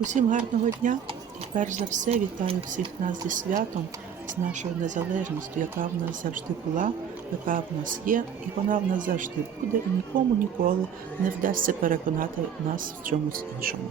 Усім гарного дня і перш за все вітаю всіх нас зі святом, з нашою незалежністю, яка в нас завжди була, яка в нас є, і вона в нас завжди буде, і нікому ніколи не вдасться переконати нас в чомусь іншому.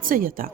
Це є так.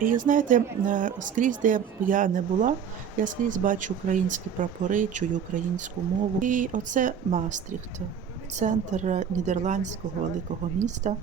І знаєте, е, скрізь, де я не була, я скрізь бачу українські прапори, чую українську мову. І оце Мастріхт, центр нідерландського великого міста.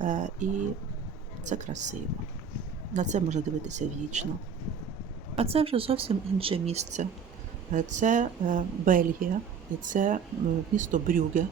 Е, І це красиво. На це можна дивитися вічно. А це вже зовсім інше місце. Е, Це е, Бельгія, і це місто Брюге.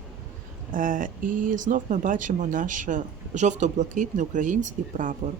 Е, І знов ми бачимо наш жовто-блакитний український прапор.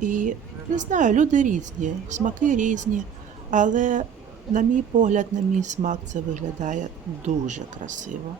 І не знаю, люди різні, смаки різні, але, на мій погляд, на мій смак, це виглядає дуже красиво.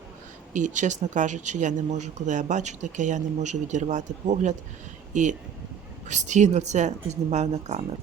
І, чесно кажучи, я не можу, коли я бачу таке, я не можу відірвати погляд і постійно це знімаю на камеру.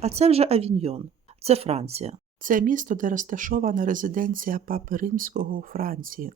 А це вже Авіньйон, це Франція. Це місто, де розташована резиденція Папи Римського у Франції.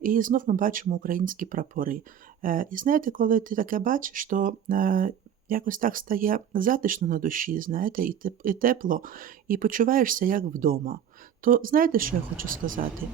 І знов ми бачимо українські прапори. Е, І знаєте, коли ти таке бачиш, то е, якось так стає затишно на душі, знаєте, і тепло, і почуваєшся як вдома. То знаєте, що я хочу сказати?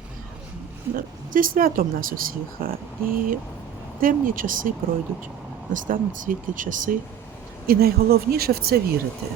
Зі святом нас усіх. е, І темні часи пройдуть, настануть світлі часи. І найголовніше в це вірити,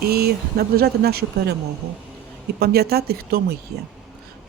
і наближати нашу перемогу, і пам'ятати, хто ми є.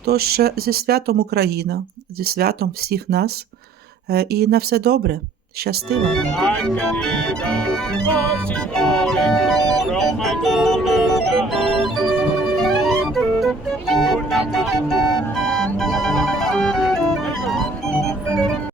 Тож е, зі святом Україна, зі святом всіх нас, е, і на все добре, щасти вам! Anche